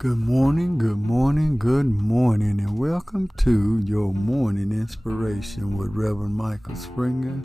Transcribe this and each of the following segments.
Good morning, good morning, good morning, and welcome to your morning inspiration with Reverend Michael Springer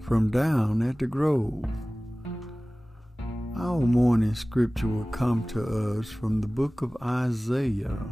from down at the Grove. Our morning scripture will come to us from the book of Isaiah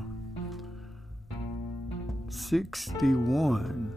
61,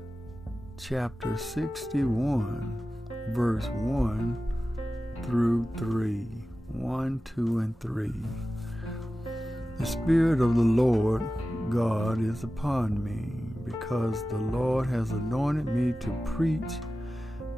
chapter 61, verse 1 through 3. 1, 2, and 3. The Spirit of the Lord God is upon me, because the Lord has anointed me to preach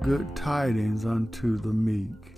good tidings unto the meek.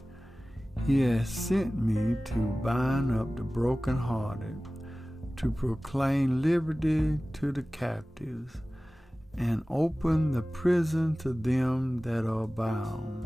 He has sent me to bind up the brokenhearted, to proclaim liberty to the captives, and open the prison to them that are bound,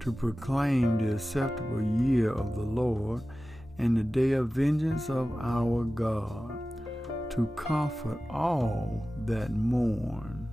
to proclaim the acceptable year of the Lord and the day of vengeance of our God, to comfort all that mourn,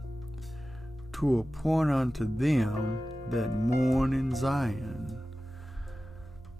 to appoint unto them that mourn in Zion,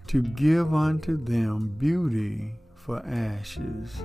to give unto them beauty for ashes,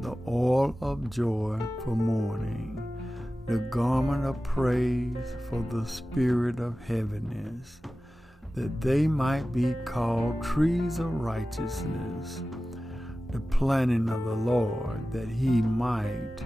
the oil of joy for mourning, the garment of praise for the spirit of heaviness that they might be called trees of righteousness, the planting of the Lord, that he might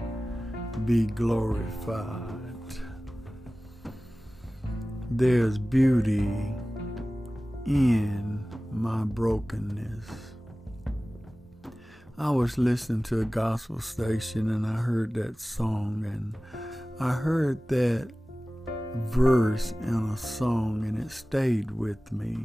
be glorified. There's beauty in my brokenness. I was listening to a gospel station and I heard that song, and I heard that verse in a song and it stayed with me.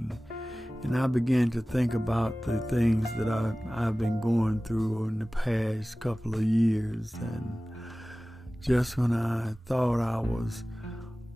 And I began to think about the things that I, I've been going through in the past couple of years. And just when I thought I was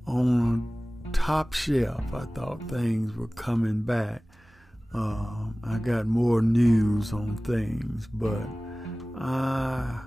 on top shelf, I thought things were coming back. Uh, I got more news on things, but I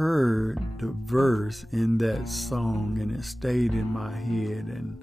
heard the verse in that song and it stayed in my head and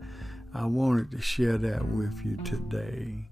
I wanted to share that with you today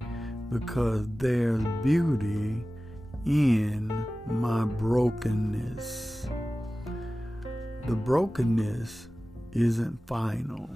because there's beauty in my brokenness. The brokenness isn't final.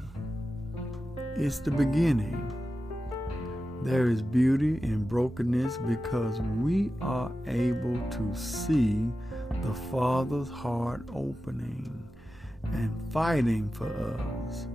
It's the beginning. There is beauty in brokenness because we are able to see the Father's heart opening and fighting for us,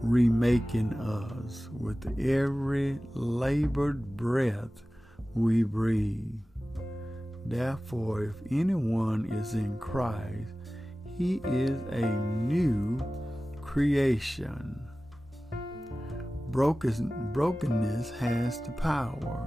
remaking us with every labored breath we breathe. Therefore, if anyone is in Christ, he is a new creation. Brokenness has the power,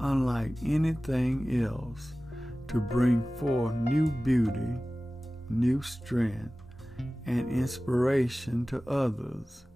unlike anything else, to bring forth new beauty, new strength, and inspiration to others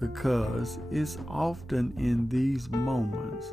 because it's often in these moments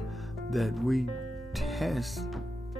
that we test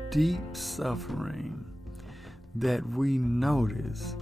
deep suffering that we notice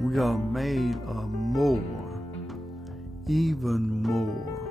we are made of more, even more,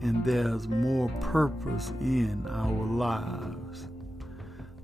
and there's more purpose in our lives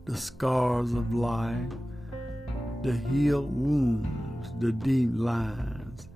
the scars of life, the healed wounds, the deep lines.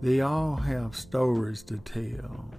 They all have stories to tell.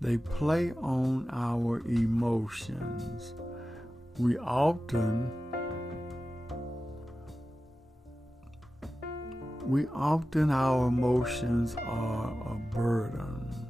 They play on our emotions. We often we often our emotions are a burden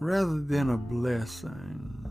rather than a blessing.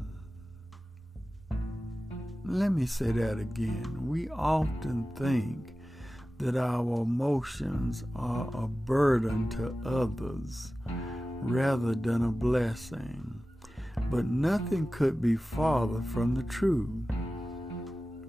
Let me say that again. We often think that our emotions are a burden to others rather than a blessing. But nothing could be farther from the truth.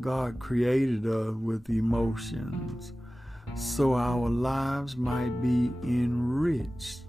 God created us with emotions so our lives might be enriched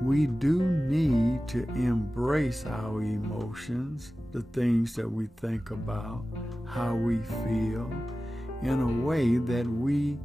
we do need to embrace our emotions, the things that we think about, how we feel, in a way that we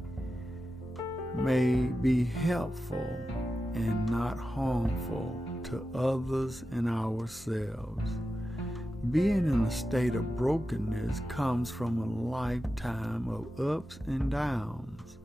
may be helpful and not harmful to others and ourselves. Being in a state of brokenness comes from a lifetime of ups and downs,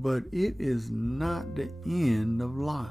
but it is not the end of life.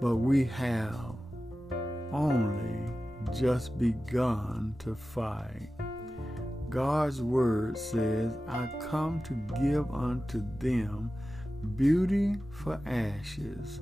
But we have only just begun to fight. God's word says, I come to give unto them beauty for ashes,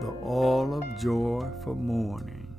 the oil of joy for mourning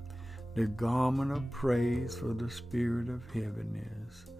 the garment of praise for the spirit of heaviness.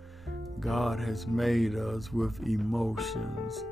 God has made us with emotions,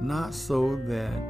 not so that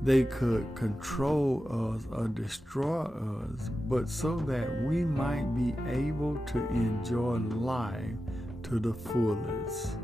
they could control us or destroy us, but so that we might be able to enjoy life to the fullest.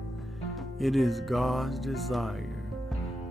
It is God's desire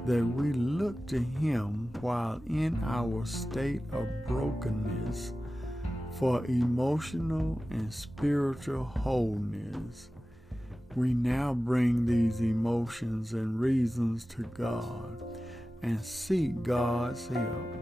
that we look to Him while in our state of brokenness for emotional and spiritual wholeness. We now bring these emotions and reasons to God and seek God's help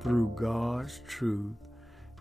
through God's truth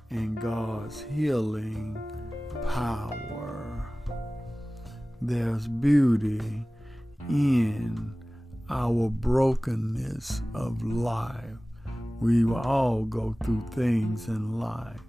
and God's healing power. There's beauty in our brokenness of life. We all go through things in life.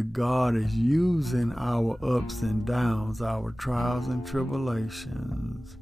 God is using our ups and downs, our trials and tribulations,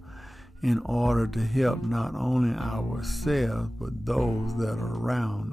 in order to help not only ourselves, but those that are around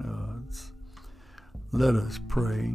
us. Let us pray.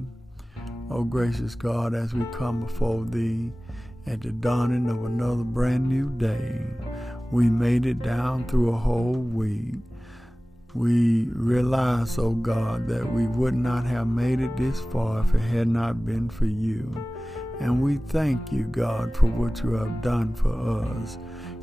Oh, gracious God, as we come before Thee at the dawning of another brand new day, we made it down through a whole week. We realize, oh God, that we would not have made it this far if it had not been for you. And we thank you, God, for what you have done for us.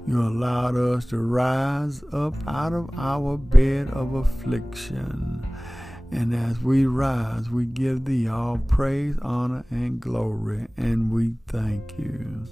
You allowed us to rise up out of our bed of affliction. And as we rise, we give thee all praise, honor, and glory, and we thank you.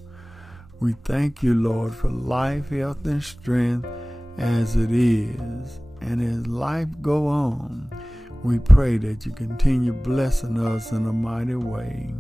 We thank you, Lord, for life, health, and strength as it is and as life go on, we pray that you continue blessing us in a mighty way.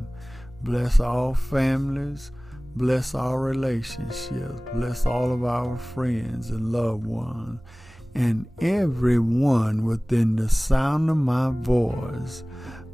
Bless all families, bless our relationships, bless all of our friends and loved ones, and everyone within the sound of my voice,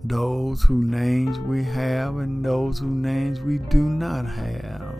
those whose names we have and those whose names we do not have.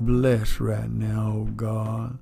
Bless right now, O God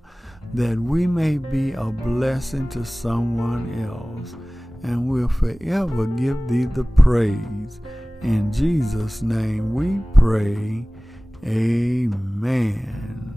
that we may be a blessing to someone else and will forever give thee the praise. In Jesus' name we pray. Amen.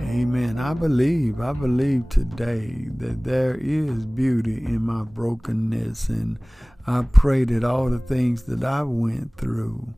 Amen. I believe, I believe today that there is beauty in my brokenness, and I pray that all the things that I went through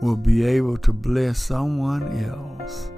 will be able to bless someone else.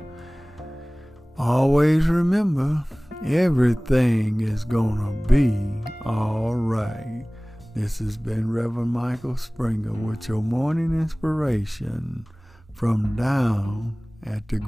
Always remember, everything is going to be all right. This has been Reverend Michael Springer with your morning inspiration from down at the